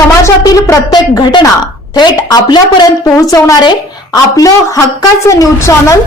समाजातील प्रत्येक घटना थेट आपल्यापर्यंत पोहोचवणारे आपलं हक्काचं न्यूज चॅनल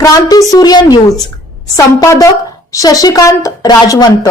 क्रांती सूर्य न्यूज. संपादक शशिकांत राजवंत.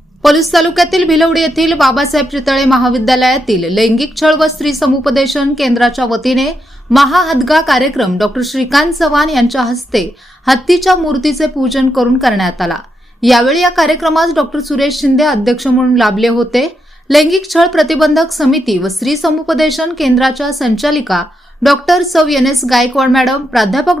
पोलीस तालुक्यातील भिलवडी येथील बाबासाहेब चितळे महाविद्यालयातील लैंगिक छळ व स्त्री समुपदेशन केंद्राच्या वतीने महाहदगा कार्यक्रम डॉ श्रीकांत चव्हाण यांच्या हस्ते हत्तीच्या मूर्तीचे पूजन करून करण्यात आला. यावेळी या कार्यक्रमास डॉक्टर सुरेश शिंदे अध्यक्ष म्हणून लाभले होते. लैंगिक छळ प्रतिबंधक समिती व स्त्री समुपदेशन केंद्राच्या संचालिका डॉक्टर सौ एन एस गायकवाड मॅडम प्राध्यापक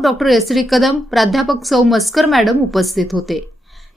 डॉक्टर एस डी कदम प्राध्यापक सौ मस्कर मॅडम उपस्थित होते.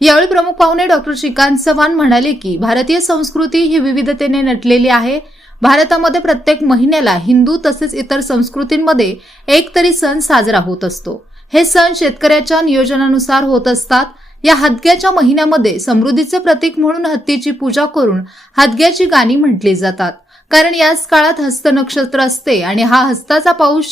यावेळी प्रमुख पाहुणे डॉक्टर श्रीकांत चव्हाण म्हणाले की भारतीय संस्कृती ही विविधतेने नटलेली आहे. भारतामध्ये प्रत्येक महिन्याला हिंदू तसेच इतर संस्कृतींमध्ये एक तरी सण साजरा होत असतो. हे सण शेतकऱ्याच्या नियोजनानुसार होत असतात. या हदग्याच्या महिन्यामध्ये समृद्धीचे प्रतीक म्हणून हत्तीची पूजा करून हदग्याची गाणी म्हटली जातात. कारण याच काळात हस्त नक्षत्र असते आणि हा हस्ताचा पाऊस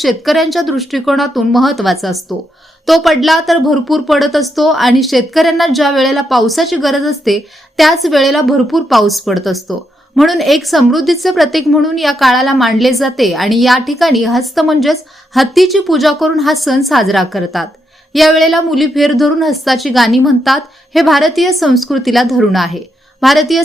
शेतकऱ्यांच्या दृष्टिकोनातून महत्त्वाचा असतो. तो पडला तर भरपूर पडत असतो आणि शेतकऱ्यांना ज्या वेळेला पावसाची गरज असते त्याच वेळेला भरपूर पाऊस पडत असतो. म्हणून एक समृद्धीचे प्रतीक म्हणून या काळाला मांडले जाते आणि या ठिकाणी हस्त म्हणजेच हत्तीची पूजा करून हा सण साजरा करतात. यावेळेला मुली फेर धरून हस्ताची गाणी म्हणतात हे भारतीय संस्कृतीला धरून आहे. भारतीय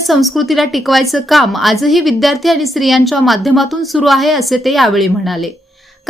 संस्कृतीला टिकवायचं काम आजही विद्यार्थी आणि स्त्रियांच्या माध्यमातून सुरू आहे असे ते यावेळी म्हणाले.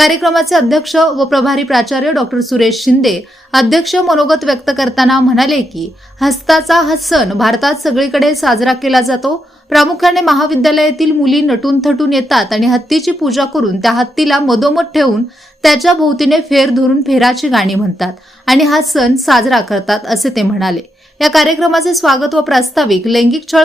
कार्यक्रमाचे अध्यक्ष व प्रभारी प्राचार्य डॉक्टर सुरेश शिंदे अध्यक्ष मनोगत व्यक्त करताना म्हणाले की हस्ताचा हा सण भारतात सगळीकडे साजरा केला जातो. प्रामुख्याने महाविद्यालयातील मुली नटून थटून येतात आणि हत्तीची पूजा करून त्या हत्तीला मधोमध ठेवून त्याच्या भोवतीने फेर धरून फेराची गाणी म्हणतात आणि हा सण साजरा करतात असे ते म्हणाले. या कार्यक्रमाचे स्वागत व प्रास्ताविक लैंगिक छळ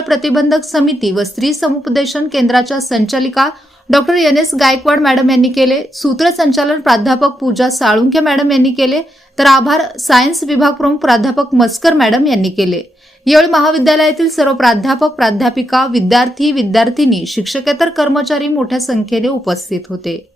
प्रतिबंधक समिती व स्त्री समुपदेशन केंद्राच्या संचालिका doctor N S Gaikwad madam यांनी केले. सूत्रसंचालन प्राध्यापक पूजा साळुंके मॅडम यांनी केले. तर आभार सायन्स विभाग प्रमुख प्राध्यापक मस्कर मॅडम यांनी केले. यावेळी महाविद्यालयातील सर्व प्राध्यापक प्राध्यापिका विद्यार्थी विद्यार्थिनी शिक्षकेतर कर्मचारी मोठ्या संख्येने उपस्थित होते.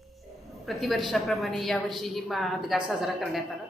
प्रतिवर्षाप्रमाणे यावर्षीही महादगा साजरा करण्यात आला.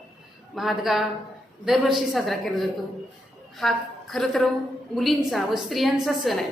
महादगा दरवर्षी साजरा केला जातो. हा खरं तर मुलींचा व स्त्रियांचा सण आहे.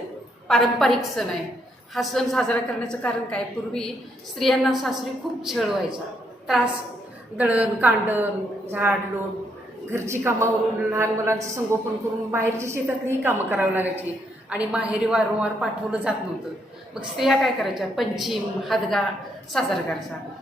पारंपरिक सण आहे. हा सण साजरा करण्याचं कारण काय? पूर्वी स्त्रियांना सासरी खूप छळ व्हायचा त्रास दळण कांडण झाड लोट घरची कामावरून लहान मुलांचं संगोपन करून बाहेरची शेतातलीही कामं करावी लागायची आणि माहेरी वारंवार पाठवलं जात नव्हतं. मग स्त्रिया काय करायच्या? पंचिम हादगा साजरा करायचा.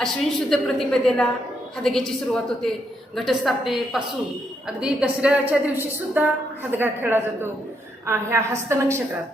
अश्विन शुद्ध प्रतिपदेला हादगेची सुरुवात होते. घटस्थापनेपासून अगदी दसऱ्याच्या दिवशीसुद्धा हदगा हादगा खेळला जातो. ह्या हस्तनक्षत्रात.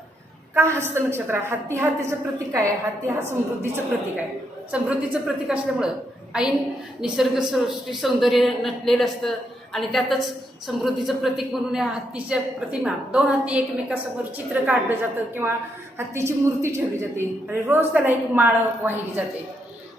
का हस्त नक्षत्र हत्ती हा त्याचं प्रतीक आहे. हत्ती हा समृद्धीचं प्रतीक आहे. समृद्धीचं प्रतीक असल्यामुळं ऐन निसर्ग सृष्टी सौंदर्य नटलेलं असतं आणि त्यातच समृद्धीचं प्रतीक म्हणून या हत्तीच्या प्रतिमा दोन हत्ती एकमेकासमोर चित्र काढलं जातं किंवा हत्तीची मूर्ती ठेवली जाते. आणि रोज त्याला एक माळ वाहिली जाते.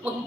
मग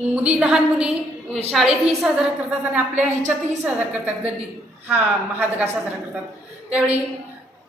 मुली लहान मुली शाळेतही साजरा करतात आणि आपल्या ह्याच्यातही साजरा करतात. गल्लीत हा महादगा साजरा करतात. त्यावेळी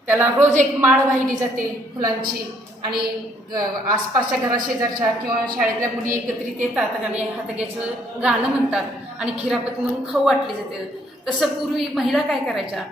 त्याला रोज एक माळ वाहिली जाते फुलांची. आणि ग- आसपासच्या घराशेजारच्या किंवा शाळेतल्या मुली एकत्रित येतात आणि हातग्याचं गाणं म्हणतात आणि खिरापत म्हणून खाऊ वाटले जाते. तसं पूर्वी महिला काय करायच्या?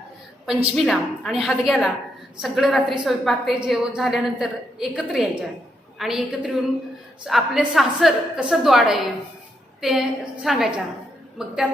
पंचमीला आणि हादग्याला सगळं रात्री स्वयंपाक ते जेवण झाल्यानंतर एकत्र यायच्या. आणि एकत्र येऊन आपले सासर कसं द्वाड आहे ते सांगायच्या. मग त्यात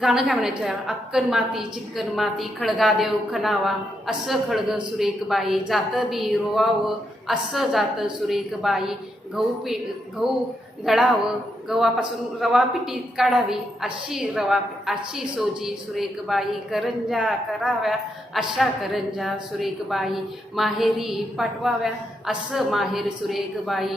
गाणं काय अक्कन माती चिक्कन माती खळगा देव खणावा असं खळग सुरेख बाई जात बी रोवावं. असं जात सुरेख बाई गहू पी गहू दळावं गव्हापासून रवा पिटीत काढावी. अशी रवा अशी सोजी सुरेख बाई करंजा कराव्या. अशा करंजा सुरेख बाई माहेरी पाठवाव्या. असं माहेर सुरेख बाई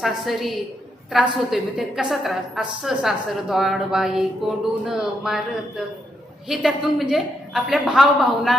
सासरी त्रास होतोय. मग ते कसा त्रास? असं सासर दौडबाई बाई कोंडून मारत. हे त्यातून म्हणजे आपल्या भाव भावना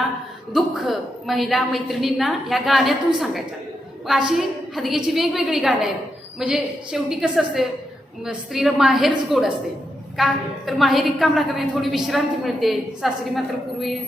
दुःख महिला मैत्रिणींना ह्या गाण्यातून सांगायच्या. मग अशी हदगीची वेगवेगळी गाणं आहेत. म्हणजे शेवटी कसं असते स्त्रीला माहेरच गोड असते. का? तर माहेरी काम लागत थोडी विश्रांती मिळते. सासरी मात्र पूर्वी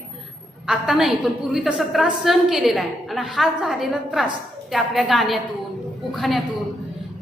आता नाही पण पूर्वी तसा त्रास सहन केलेला आहे. आणि हा झालेला त्रास ते आपल्या गाण्यातून उखाण्यातून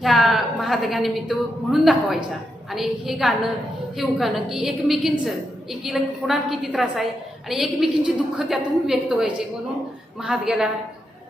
ह्या महादगानिमित्त म्हणून दाखवायच्या. आणि हे गाणं हे उखाणं की एकमेकींचं एकीला कुणाला किती त्रास आहे आणि एकमेकींची दुःख त्यातून व्यक्त व्हायचे म्हणून महादग्याला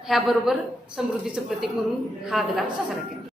ह्याबरोबर समृद्धीचं प्रतीक म्हणून हा हादगा साजरा केला.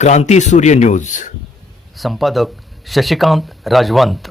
क्रांती सूर्य न्यूज. संपादक शशिकांत राजवंत.